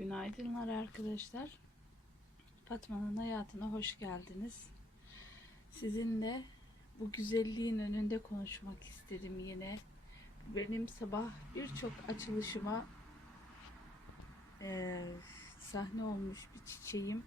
Günaydınlar arkadaşlar. Fatma'nın hayatına hoş geldiniz. Sizinle bu güzelliğin önünde konuşmak istedim yine. Benim sabah birçok açılışıma eee, sahne olmuş bir çiçeğim.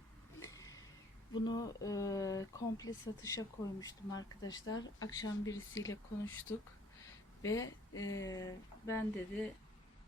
Bunu eee, komple satışa koymuştum arkadaşlar. Akşam birisiyle konuştuk ve eee, ben dedi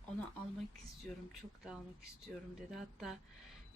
onu almak istiyorum, çok da almak istiyorum dedi. Hatta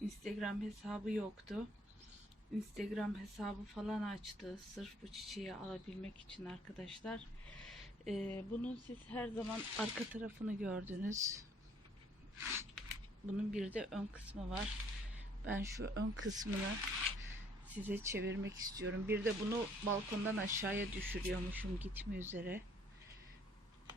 Instagram hesabı yoktu. Instagram hesabı falan açtı sırf bu çiçeği alabilmek için arkadaşlar. Ee, bunun siz her zaman arka tarafını gördünüz. Bunun bir de ön kısmı var. Ben şu ön kısmını size çevirmek istiyorum. Bir de bunu balkondan aşağıya düşürüyormuşum gitme üzere.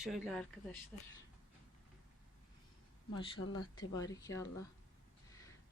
Şöyle arkadaşlar. Maşallah tebarek ya Allah.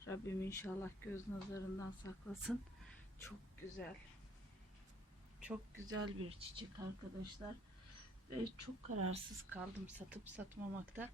Rabbim inşallah göz nazarından saklasın. Çok güzel. Çok güzel bir çiçek arkadaşlar. Ve çok kararsız kaldım satıp satmamakta.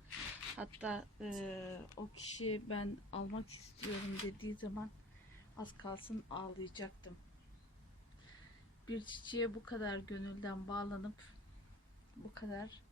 Hatta eee, o kişi ben almak istiyorum dediği zaman az kalsın ağlayacaktım. Bir çiçeğe bu kadar gönülden bağlanıp bu kadar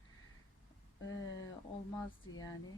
eee, olmazdı yani.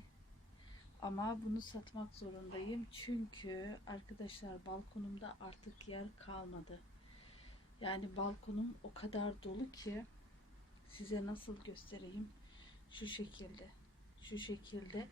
Ama bunu satmak zorundayım çünkü arkadaşlar balkonumda artık yer kalmadı. Yani balkonum o kadar dolu ki size nasıl göstereyim? Şu şekilde. Şu şekilde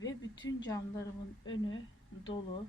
ve bütün camlarımın önü dolu.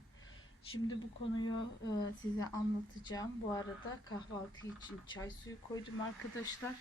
Şimdi bu konuyu e, size anlatacağım. Bu arada kahvaltı için çay suyu koydum arkadaşlar.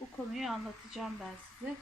Bu konuyu anlatacağım ben size.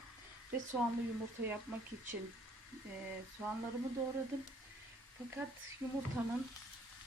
Ve soğanlı yumurta yapmak için e, soğanlarımı doğradım. Fakat yumurtamın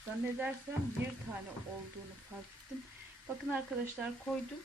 zannedersem bir tane olduğunu fark ettim. Bakın arkadaşlar koydum.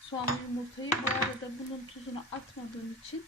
Soğanlı yumurtayı bu arada bunun tuzunu atmadığım için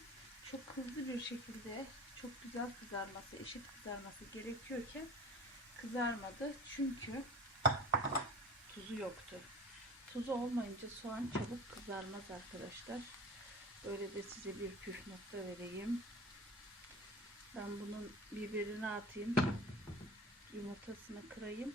çok hızlı bir şekilde çok güzel kızarması, eşit kızarması gerekiyorken kızarmadı. Çünkü tuzu yoktu. Tuzu olmayınca soğan çabuk kızarmaz arkadaşlar. Böyle de size bir püf nokta vereyim. Ben bunun biberini atayım. Yumurtasını kırayım.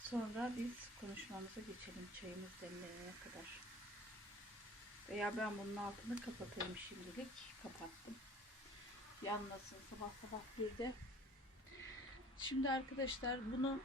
Sonra biz konuşmamıza geçelim çayımız demlenene kadar. Veya ben bunun altını kapatayım şimdilik. Kapattım. Yanmasın sabah sabah bir de. Şimdi arkadaşlar bunu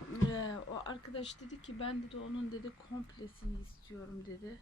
eee, o arkadaş dedi ki ben dedi onun dedi komplesini istiyorum dedi.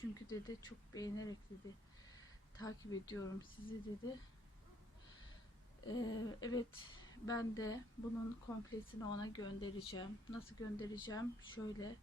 Çünkü dedi çok beğenerek dedi takip ediyorum sizi dedi. Ee, evet ben de bunun komplesini ona göndereceğim. Nasıl göndereceğim? Şöyle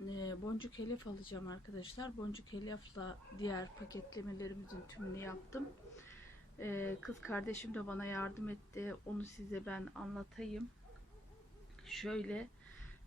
e, boncuk elif alacağım arkadaşlar. Boncuk elifle diğer paketlemelerimizin tümünü yaptım. Ee, kız kardeşim de bana yardım etti. Onu size ben anlatayım. Şöyle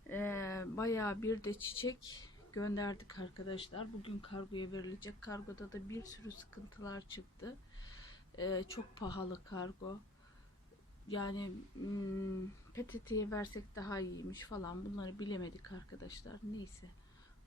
e, bayağı bir de çiçek gönderdik arkadaşlar. Bugün kargoya verilecek. Kargoda da bir sürü sıkıntılar çıktı. Ee, çok pahalı kargo. Yani hmm, PTT'ye versek daha iyiymiş falan. Bunları bilemedik arkadaşlar. Neyse.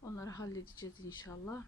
Onları halledeceğiz inşallah.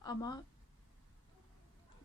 Ama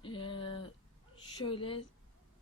eee, şöyle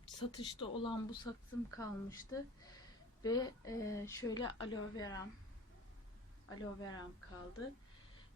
satışta olan bu saksım kalmıştı. Ve eee, şöyle aloe veram aloe veram kaldı.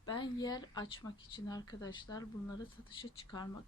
Ben yer açmak için arkadaşlar bunları satışa çıkarmak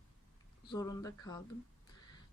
zorunda kaldım.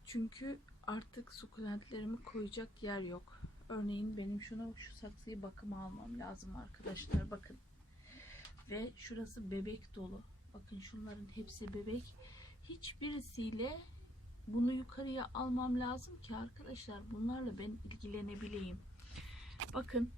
Çünkü artık sukulentlerimi koyacak yer yok. Örneğin benim şunu şu saksıyı bakıma almam lazım arkadaşlar. Bakın. Ve şurası bebek dolu. Bakın şunların hepsi bebek. Hiçbirisiyle bunu yukarıya almam lazım ki arkadaşlar bunlarla ben ilgilenebileyim. Bakın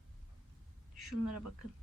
şunlara bakın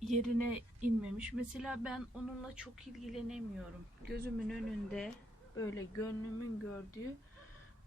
yerine inmemiş. Mesela ben onunla çok ilgilenemiyorum. Gözümün önünde böyle gönlümün gördüğü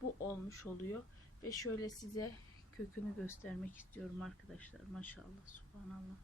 bu olmuş oluyor. Ve şöyle size kökünü göstermek istiyorum arkadaşlar. Maşallah, subhanallah.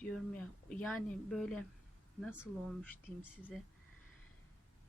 Diyorum ya yani böyle nasıl olmuş diyeyim size.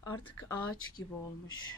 Artık ağaç gibi olmuş.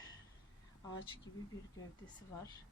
Ağaç gibi bir gövdesi var.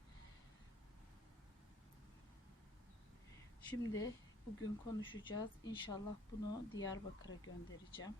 Şimdi bugün konuşacağız. İnşallah bunu Diyarbakır'a göndereceğim.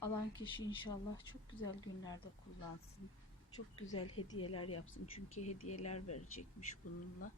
Alan kişi inşallah çok güzel günlerde kullansın. Çok güzel hediyeler yapsın. Çünkü hediyeler verecekmiş bununla.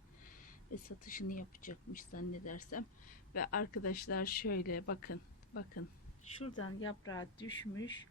Ve satışını yapacakmış zannedersem. Ve arkadaşlar şöyle bakın. Bakın. Şuradan yaprağı düşmüş.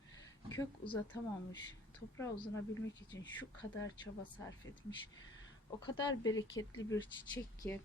Kök uzatamamış. Toprağa uzanabilmek için şu kadar çaba sarf etmiş. O kadar bereketli bir çiçek ki.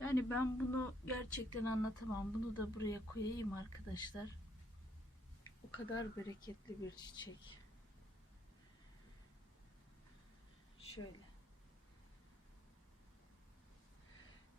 Yani ben bunu gerçekten anlatamam. Bunu da buraya koyayım arkadaşlar. O kadar bereketli bir çiçek. Şöyle.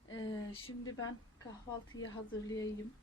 Ee, şimdi ben kahvaltıyı hazırlayayım.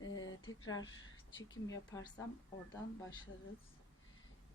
Ee, tekrar çekim yaparsam oradan başlarız.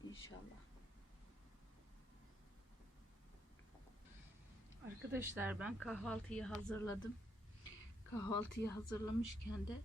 İnşallah. Arkadaşlar ben kahvaltıyı hazırladım. Kahvaltıyı hazırlamışken de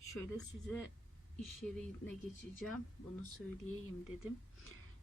şöyle size iş yerine geçeceğim. Bunu söyleyeyim dedim.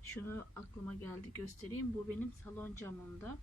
Şunu aklıma geldi göstereyim. Bu benim salon camımda.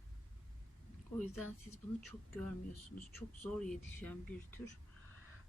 O yüzden siz bunu çok görmüyorsunuz. Çok zor yetişen bir tür.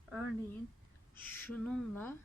Örneğin şununla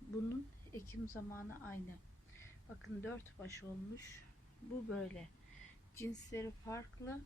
bunun ekim zamanı aynı. Bakın dört baş olmuş. Bu böyle. Cinsleri farklı.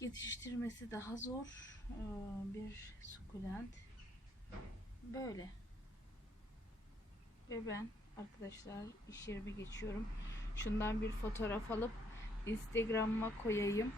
Yetiştirmesi daha zor. Ee, Bir sukulent. Böyle. Ve ben arkadaşlar iş yerime geçiyorum. Şundan bir fotoğraf alıp Instagram'ıma koyayım.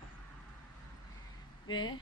Ve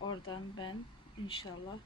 oradan ben inşallah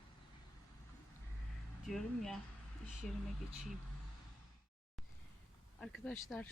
diyorum ya iş yerime geçeyim. Arkadaşlar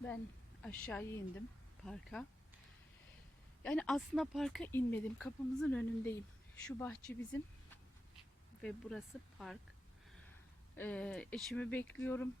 ben aşağıya indim parka. Yani aslında parka inmedim. Kapımızın önündeyim. Şu bahçe bizim ve burası park. Ee, eşimi bekliyorum.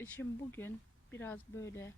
Eşim bugün biraz böyle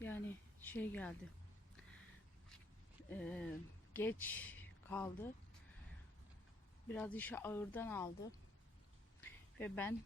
yani şey geldi. Ee, geç kaldı. Biraz işi ağırdan aldı. Ve ben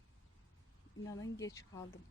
inanın geç kaldım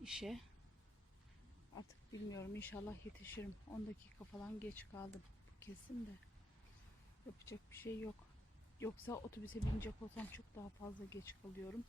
işe. Artık bilmiyorum inşallah yetişirim. 10 dakika falan geç kaldım. Bu kesin de. Yapacak bir şey yok. Yoksa otobüse binecek olsam çok daha fazla geç kalıyorum.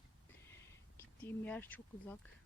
Gittiğim yer çok uzak.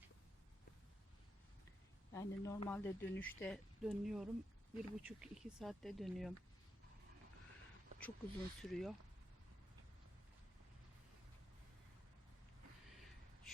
Yani normalde dönüşte dönüyorum. Bir buçuk iki saatte dönüyorum. Çok uzun sürüyor.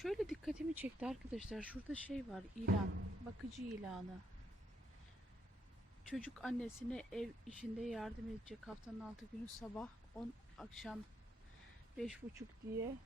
Şöyle dikkatimi çekti arkadaşlar. Şurada şey var ilan. Bakıcı ilanı. Çocuk annesine ev işinde yardım edecek haftanın altı günü sabah 10 akşam beş buçuk diye.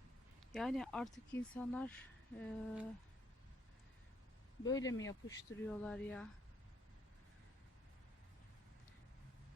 Yani artık insanlar eee, böyle mi yapıştırıyorlar ya?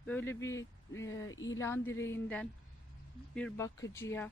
Böyle bir eee, ilan direğinden bir bakıcıya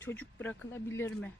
çocuk bırakılabilir mi?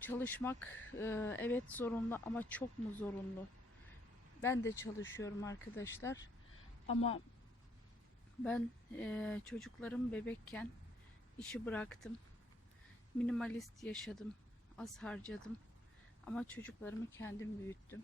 Çalışmak e, evet zorunlu ama çok mu zorunlu? Ben de çalışıyorum arkadaşlar. Ama ben e, çocuklarım bebekken işi bıraktım. Minimalist yaşadım. Az harcadım. Ama çocuklarımı kendim büyüttüm.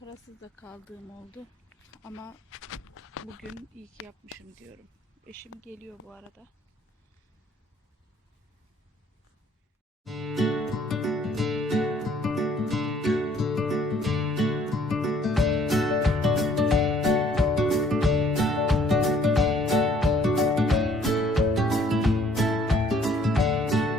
Parasız da kaldığım oldu. Ama bugün iyi ki yapmışım diyorum. Eşim geliyor bu arada.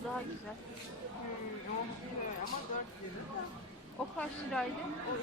Bu daha güzel. Hmm, o şöyle ama 4 lira. O kaç liraydı? O 3.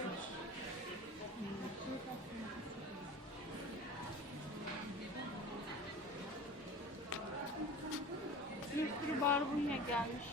Bir sürü barbunya gelmiş.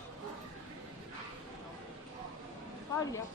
Var ya.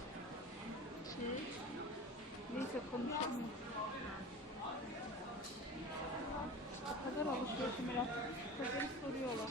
Şey. Neyse konuşalım. O kadar alışverişim var. Pazarı soruyorlar.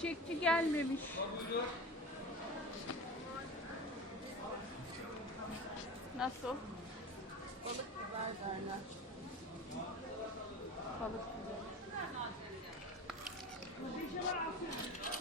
Çiçekçi gelmemiş. Nasıl? Balık biber derler. Balık güzel.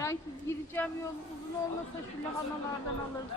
Ki gideceğim yol uzun olmasa şu lahanalardan alırdım.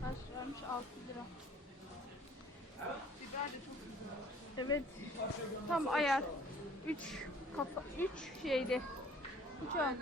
Kaç vermiş? 6 lira. Biber de çok güzel. Evet. Tam ayar. 3 kafa 3 şeydi. 3 aynı.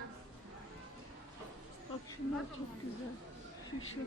Bak şunlar çok güzel. Şu şu.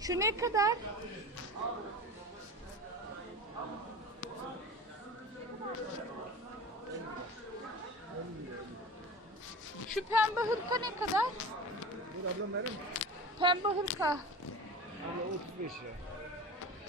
Şu ne kadar? Şu pembe hırka ne kadar? Dur ablam verir mi? Pembe hırka. Abla 35 lira.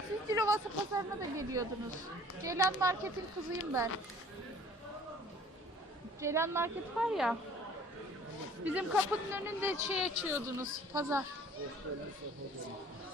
Siz Dilovası pazarına da geliyordunuz. Ceylan Market'in kızıyım ben. Ceylan Market var ya. Bizim kapının önünde şey açıyordunuz. Pazar.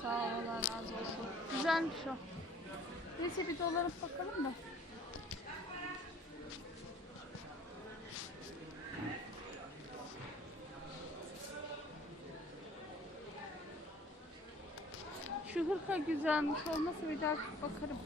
Sağ ol Allah razı olsun. Güzelmiş o. Neyse bir dolanıp bakalım mı? Şu hırka güzelmiş. Olmasa bir daha bakarım.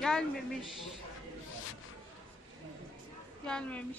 Gelmemiş. Gelmemiş.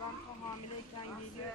Ben tam hamileyken geliyor.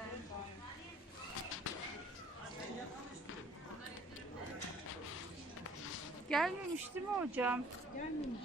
Gelmemiş değil mi hocam? Gelmemiş.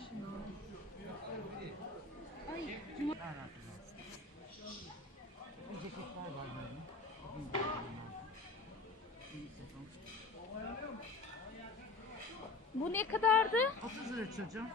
Bu ne kadardı? 30 lira çocuğum.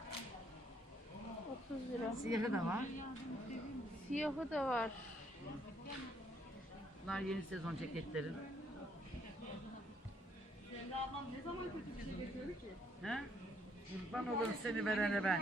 30 lira. Siyahı da var. Siyahı da var. Bunlar yeni sezon ceketlerin. He? Kurban olurum seni verene ben.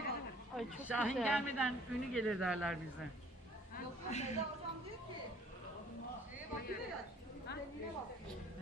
Ay çok Şahin güzel. gelmeden ünü gelir derler bize.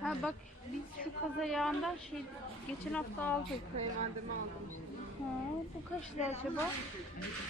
Ha bak biz şu kaza yağından şey geçen hafta aldık. Kayınvalideme aldım. Ha, bu kaç lira acaba?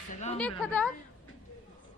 Selam Bu ne kadar?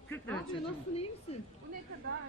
40 lira çocuğum. iyi misin? Bu ne kadar?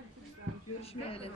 Görüşmeyelim.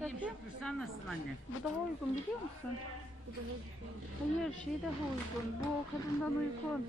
Bakayım. Şükür sen nasılsın anne? Bu daha uygun biliyor musun? Bu daha uygun. Hayır şey daha uygun. Bu o kadından uygun.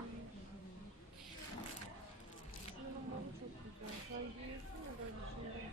Sen giyiyorsun ya böyle şimdi.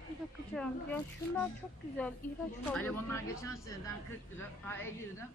Bir bakacağım. Ya şunlar çok güzel. İhraç falan. Ali bunlar geçen seneden 40 lira, ha 50 lira.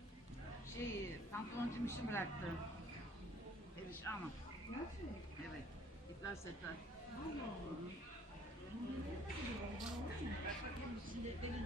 Şey, pantoloncu işi bıraktı. El işi ama. Evet. İpler setler.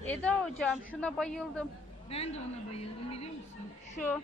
Eda hocam şuna bayıldım. Ben de ona bayıldım biliyor musun? Şu.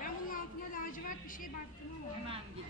Ben bunun altına lacivert bir şey baktım ama. Hemen gidiyor.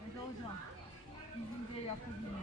Hadi hocam. Bizim diye yapılmıyor.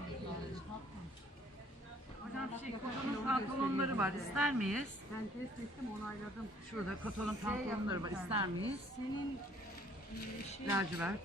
Şey, kotonun pantolonları var. İster miyiz? Ben test ettim onayladım. Şurada kotonun pantolonları var. İster miyiz? Senin e, şey Lacivert.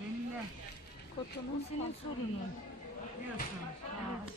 benimle. Kotonun Senin sorunun. Diyorsun. Evet.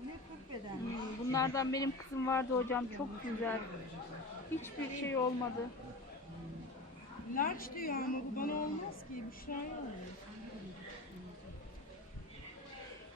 Bu ne 40 beden? Hmm, bunlardan benim kızım vardı hocam. Çok güzel. Hiçbir şey olmadı. Large diyor ama bu bana olmaz ki. Büşra'ya olur.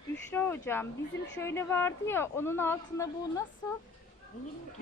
Büşra hocam bizim şöyle vardı ya onun altına bu nasıl?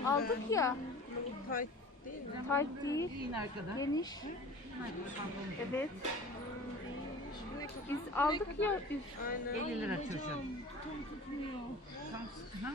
Aldık ya. Bu tight değil mi? Tight değil. Arkada. Geniş. Evet. Biz aldık ya üst. Aynen. 50 lira çocuğum. Tutum tutmuyor. Tam, ha?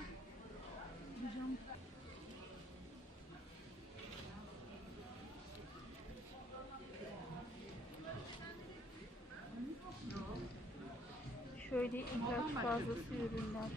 Böyle ilaç fazlası ürünler.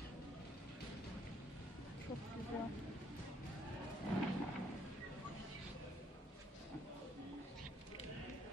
Çok güzel.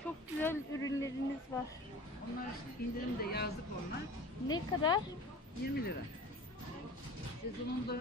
Çok güzel ürünleriniz var. Onlar işte indirimde yazdık onlar. Ne kadar? 20 lira. Sezonunda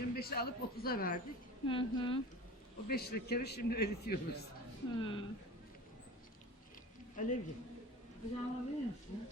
25 25'i alıp 30'a verdik. Hı hı. O 5 lira karı şimdi ödetiyoruz. hı. Alevciğim. Ocağına verir misin?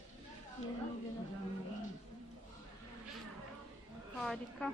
Harika.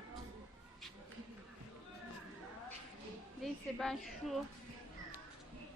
Neyse ben şu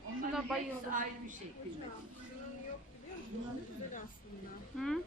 Onların bayıldım. ayrı bir şey. Şunun yok biliyor musun? Güzel aslında. hı?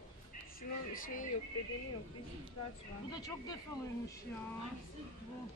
Şunun şeyi yok, bedeni yok. Bir sütlaç var. Bu da çok defalıymış ya. Bu.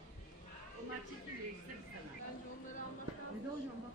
Onlar çekiliyor ister istemez. Bence onları almak lazım. Bir de hocam bak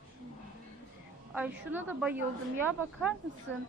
Ay şuna da bayıldım ya bakar mısın?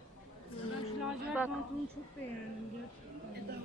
Ben şu lacivert Bak. pantolonu çok beğendim gerçekten.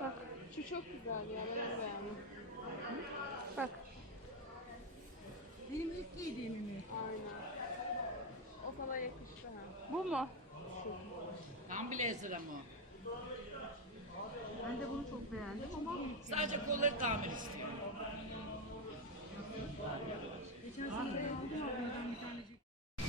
Bak Şu çok güzel ya, ben onu beğendim. bak. benim ilk giydiğimi mi? Aynen. O sana yakıştı ha. Bu mu? Tam blazer ama o. Ben de bunu çok beğendim ama sadece kolları tamir istiyor.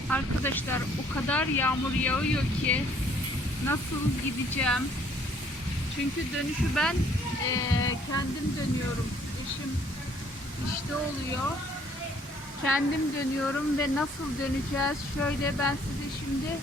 Arkadaşlar o kadar yağmur yağıyor ki nasıl gideceğim? Çünkü dönüşü ben eee, kendim dönüyorum. Eşim işte oluyor. Kendim dönüyorum ve nasıl döneceğiz? Şöyle ben size şimdi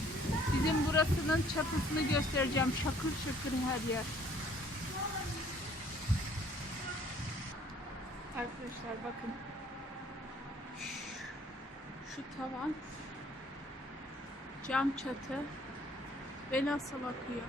bizim burasının çatısını göstereceğim. Şakır şakır her yer. Arkadaşlar bakın. Şu tavan cam çatı ve nasıl akıyor.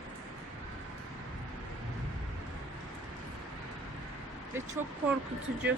Ve çok korkutucu.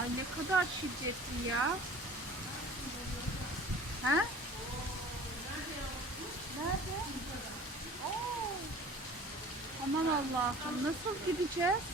Ay ne kadar şiddetli ya. Ha? Nerede? Oo. Aman Allah'ım nasıl gideceğiz?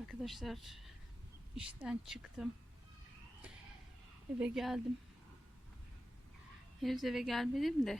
Arkadaşlar işten çıktım. Eve geldim. Henüz eve gelmedim de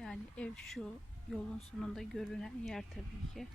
yani ev şu yolun sonunda görünen yer tabii ki.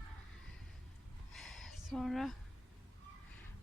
Sonra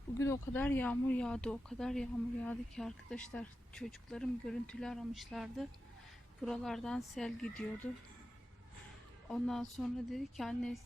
bugün o kadar yağmur yağdı, o kadar yağmur yağdı ki arkadaşlar çocuklarım görüntülü aramışlardı. Buralardan sel gidiyordu. Ondan sonra dedi ki anne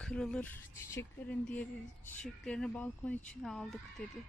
kırılır çiçeklerin diye dedi, çiçeklerini balkon içine aldık dedi.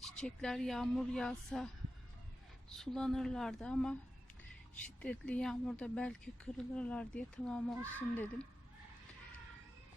Çiçekler yağmur yağsa sulanırlardı ama şiddetli yağmurda belki kırılırlar diye tamam olsun dedim.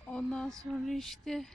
Ondan sonra işte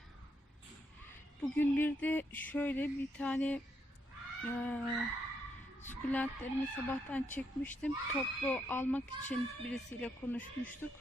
bugün bir de şöyle bir tane eee sukulentlerimi sabahtan çekmiştim. Toplu almak için birisiyle konuşmuştuk.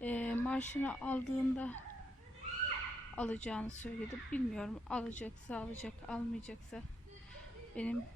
Eee maaşını aldığında alacağını söyledi. Bilmiyorum alacaksa alacak, almayacaksa benim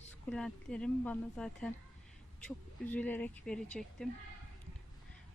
sukulentlerim bana zaten çok üzülerek verecektim.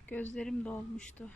Gözlerim dolmuştu.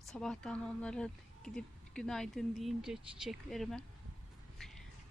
Sabahtan onlara gidip günaydın deyince çiçeklerime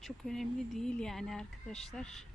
çok önemli değil yani arkadaşlar.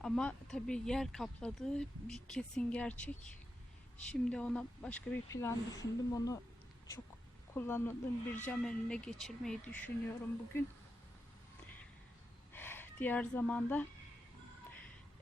Ama tabii yer kapladığı bir kesin gerçek. Şimdi ona başka bir plan düşündüm. Onu çok kullanmadığım bir cam önüne geçirmeyi düşünüyorum bugün. Diğer zamanda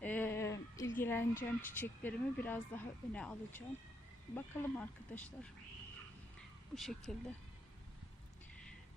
eee, ilgileneceğim çiçeklerimi biraz daha öne alacağım. Bakalım arkadaşlar. Bu şekilde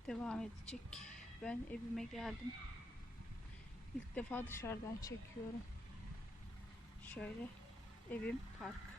devam edecek. Ben evime geldim. İlk defa dışarıdan çekiyorum. Şöyle evim park.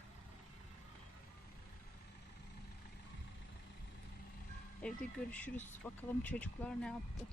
Evde görüşürüz. Bakalım çocuklar ne yaptı.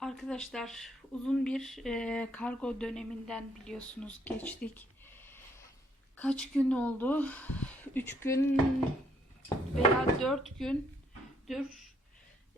Arkadaşlar uzun bir e, kargo döneminden biliyorsunuz geçtik. Kaç gün oldu? 3 gün veya 4 gündür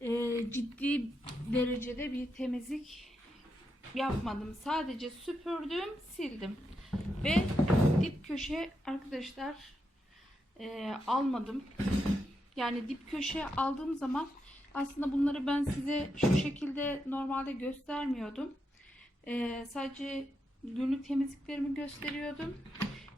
e, ciddi derecede bir temizlik yapmadım. Sadece süpürdüm, sildim. Ve dip köşe arkadaşlar e, almadım. Yani dip köşe aldığım zaman aslında bunları ben size şu şekilde normalde göstermiyordum. E, sadece günlük temizliklerimi gösteriyordum.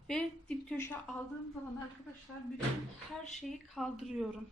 Ve dip köşe aldığım zaman arkadaşlar bütün her şeyi kaldırıyorum.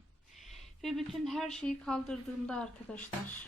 Ve bütün her şeyi kaldırdığımda arkadaşlar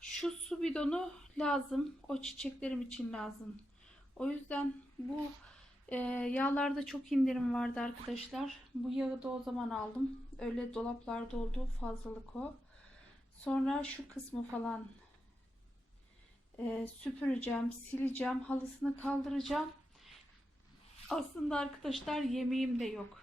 şu su bidonu lazım. O çiçeklerim için lazım. O yüzden bu e, yağlarda çok indirim vardı arkadaşlar. Bu yağı da o zaman aldım. Öyle dolaplarda olduğu fazlalık o. Sonra şu kısmı falan e, süpüreceğim, sileceğim, halısını kaldıracağım. Aslında arkadaşlar yemeğim de yok.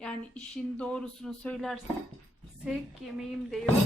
Yani işin doğrusunu söylersek yemeğim de yok.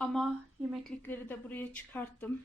Ama yemeklikleri de buraya çıkarttım.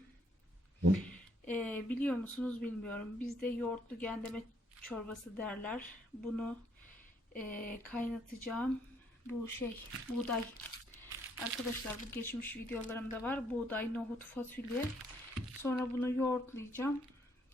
Ee, biliyor musunuz bilmiyorum. Bizde yoğurtlu gendeme çorbası derler. Bunu e, kaynatacağım. Bu şey buğday. Arkadaşlar bu geçmiş videolarımda var. Buğday, nohut, fasulye. Sonra bunu yoğurtlayacağım.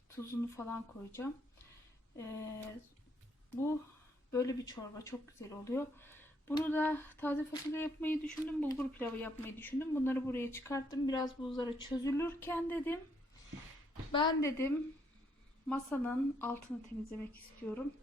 Tuzunu falan koyacağım. Ee, bu böyle bir çorba. Çok güzel oluyor. Bunu da taze fasulye yapmayı düşündüm. Bulgur pilavı yapmayı düşündüm. Bunları buraya çıkarttım. Biraz buzları çözülürken dedim. Ben dedim masanın altını temizlemek istiyorum.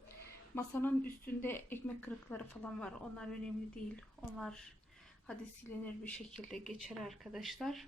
Masanın üstünde ekmek kırıkları falan var. Onlar önemli değil. Onlar hadi silinir bir şekilde geçer arkadaşlar.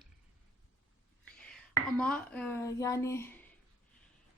Ama e, yani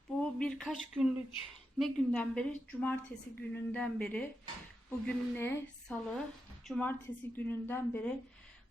bu birkaç günlük ne günden beri? Cumartesi gününden beri Bugün ne? Salı. Cumartesi gününden beri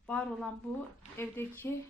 var olan bu evdeki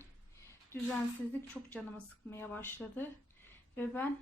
düzensizlik çok canımı sıkmaya başladı. Ve ben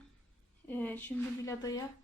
e, şimdi Vilada'ya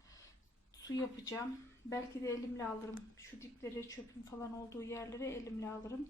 su yapacağım. Belki de elimle alırım. Şu dipleri çöpün falan olduğu yerleri elimle alırım.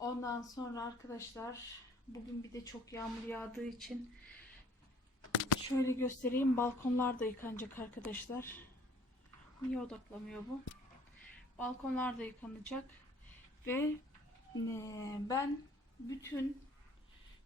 Ondan sonra arkadaşlar bugün bir de çok yağmur yağdığı için şöyle göstereyim. Balkonlar da yıkanacak arkadaşlar. Niye odaklamıyor bu? Balkonlar da yıkanacak. Ve e, ben bütün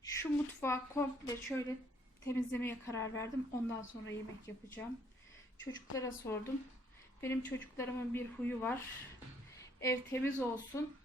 şu mutfağı komple şöyle temizlemeye karar verdim. Ondan sonra yemek yapacağım. Çocuklara sordum. Benim çocuklarımın bir huyu var. Ev temiz olsun.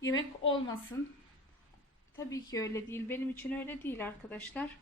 Yemek olmasın. Tabii ki öyle değil. Benim için öyle değil arkadaşlar.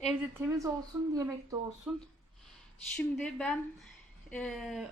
Evde temiz olsun, yemek de olsun. Şimdi ben e,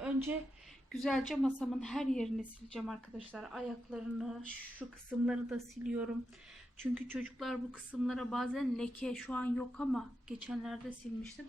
önce güzelce masamın her yerini sileceğim arkadaşlar. Ayaklarını, şu kısımları da siliyorum. Çünkü çocuklar bu kısımlara bazen leke şu an yok ama geçenlerde silmiştim.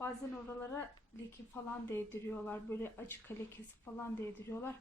Bazen oralara leke falan değdiriyorlar. Böyle acıka lekesi falan değdiriyorlar.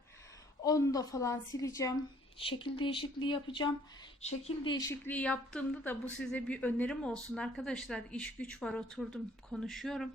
Onu da falan sileceğim. Şekil değişikliği yapacağım. Şekil değişikliği yaptığımda da bu size bir önerim olsun arkadaşlar. İş güç var oturdum konuşuyorum.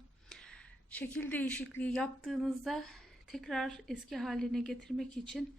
Şekil değişikliği yaptığınızda tekrar eski haline getirmek için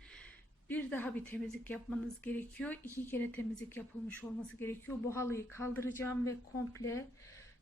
bir daha bir temizlik yapmanız gerekiyor. İki kere temizlik yapılmış olması gerekiyor. Bu halıyı kaldıracağım ve komple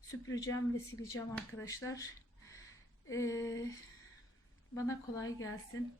süpüreceğim ve sileceğim arkadaşlar. Ee, bana kolay gelsin.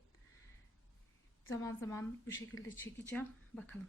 Zaman zaman bu şekilde çekeceğim. Bakalım.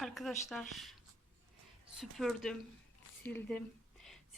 Arkadaşlar süpürdüm, sildim.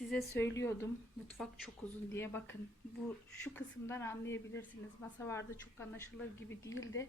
Size söylüyordum mutfak çok uzun diye. Bakın bu şu kısımdan anlayabilirsiniz. Masa vardı çok anlaşılır gibi değil de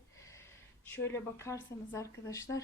şöyle bakarsanız arkadaşlar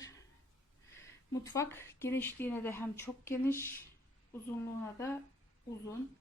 mutfak genişliğine de hem çok geniş uzunluğuna da uzun.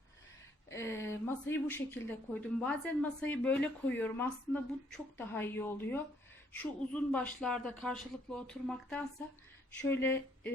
Ee, masayı bu şekilde koydum. Bazen masayı böyle koyuyorum. Aslında bu çok daha iyi oluyor. Şu uzun başlarda karşılıklı oturmaktansa şöyle e,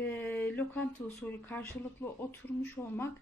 lokanta usulü karşılıklı oturmuş olmak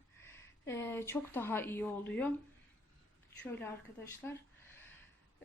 e, çok daha iyi oluyor. Şöyle arkadaşlar.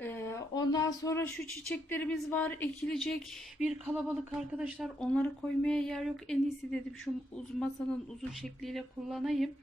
E, ondan sonra şu çiçeklerimiz var. Ekilecek bir kalabalık arkadaşlar. Onları koymaya yer yok. En iyisi dedim şu masanın uzun şekliyle kullanayım.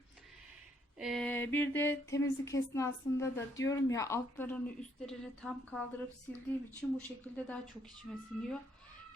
E, bir de temizlik esnasında da diyorum ya altlarını üstlerini tam kaldırıp sildiğim için bu şekilde daha çok içime siniyor.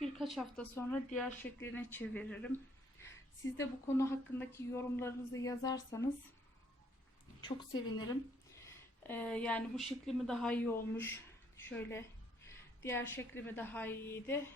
Birkaç hafta sonra diğer şekline çeviririm. Siz de bu konu hakkındaki yorumlarınızı yazarsanız çok sevinirim. Ee, yani bu şeklimi daha iyi olmuş. Şöyle diğer şeklimi daha iyiydi.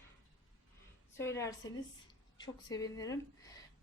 Söylerseniz çok sevinirim.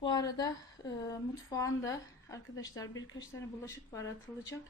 Bu arada e, mutfağında arkadaşlar birkaç tane bulaşık var atılacak.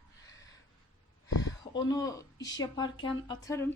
Onu iş yaparken atarım.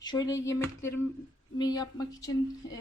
Şöyle yemeklerimi yapmak için e,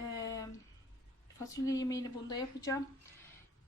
fasulye yemeğini bunda yapacağım.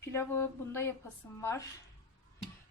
Pilavı bunda yapasım var.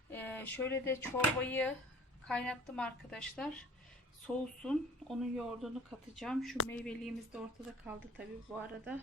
E, şöyle de çorbayı kaynattım arkadaşlar. Soğusun. Onun yoğurdunu katacağım. Şu meyveliğimiz de ortada kaldı tabi bu arada.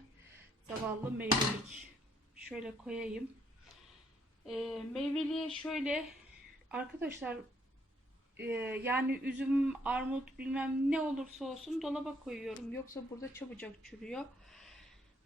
Zavallı meyvelik. Şöyle koyayım. E, meyveliğe şöyle arkadaşlar ee, yani üzüm, armut bilmem ne olursa olsun dolaba koyuyorum. Yoksa burada çabucak çürüyor.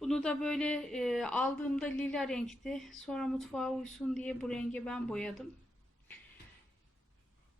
Bunu da böyle e, aldığımda lila renkti. Sonra mutfağa uysun diye bu rengi ben boyadım.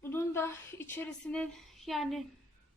Bunun da içerisine yani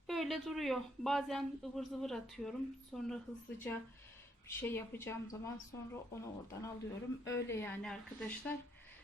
böyle duruyor. Bazen ıvır zıvır atıyorum. Sonra hızlıca bir şey yapacağım zaman sonra onu oradan alıyorum. Öyle yani arkadaşlar.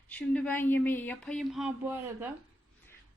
Şimdi ben yemeği yapayım. Ha bu arada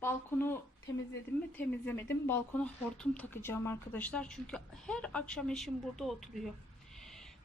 Balkonu temizledim mi? Temizlemedim. Balkona hortum takacağım arkadaşlar. Çünkü her akşam eşim burada oturuyor.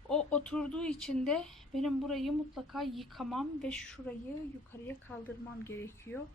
O oturduğu için de benim burayı mutlaka yıkamam ve şurayı yukarıya kaldırmam gerekiyor.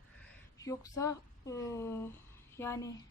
Yoksa ıı, yani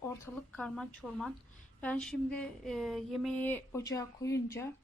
ortalık karman çorman. Ben şimdi e, yemeği ocağa koyunca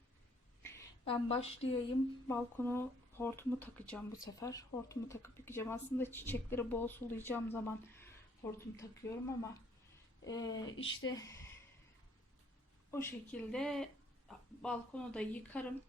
ben başlayayım. Balkonu hortumu takacağım bu sefer. Hortumu takıp yıkayacağım. Aslında çiçekleri bol sulayacağım zaman hortum takıyorum ama e, işte o şekilde balkonu da yıkarım.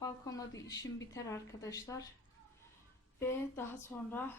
Balkonda da işim biter arkadaşlar. Ve daha sonra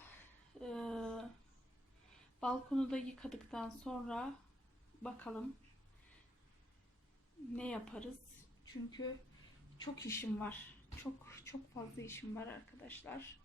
e, balkonu da yıkadıktan sonra bakalım ne yaparız. Çünkü çok işim var. Çok çok fazla işim var arkadaşlar.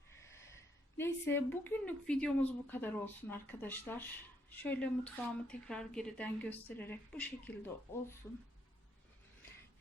Neyse bugünlük videomuz bu kadar olsun arkadaşlar. Şöyle mutfağımı tekrar geriden göstererek bu şekilde olsun.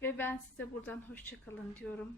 Ve ben size buradan hoşçakalın diyorum.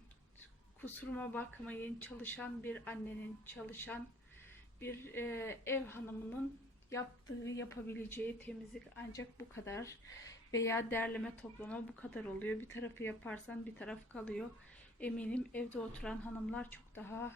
Kusuruma bakmayın. Çalışan bir annenin, çalışan bir e, ev hanımının yaptığı, yapabileceği temizlik ancak bu kadar. Veya derleme toplama bu kadar oluyor. Bir tarafı yaparsan bir taraf kalıyor. Eminim evde oturan hanımlar çok daha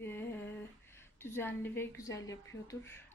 e, düzenli ve güzel yapıyordur.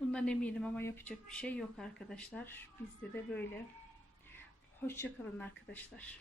Bundan eminim ama yapacak bir şey yok arkadaşlar. Bizde de böyle. Hoşçakalın arkadaşlar.